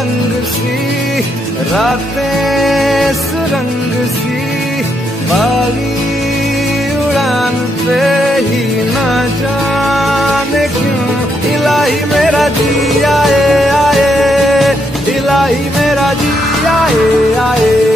अलंग सी, रातें सुरंग सी, बाली उड़ान पे ही ना जाने क्यों? इलाही मेरा जी आए आए। इलाही मेरा जी आए। आए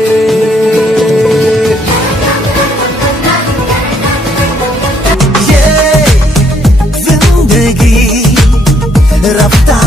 रफ्तार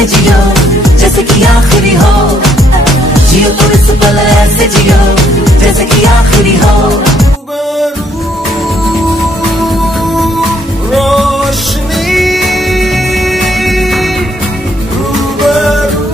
ऐसे जियो जैसे कि आखिरी हो। जियो तो इस पल ऐसे जियो जैसे कि आखिरी हो। रोशनी रूबरू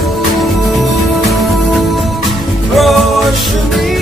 रोशनी।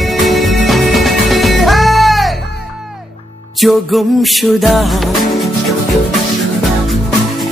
जो गुमशुदा।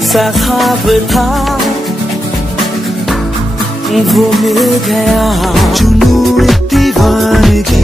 सखाब था। वो मिल गया। जुनून दीवानगी।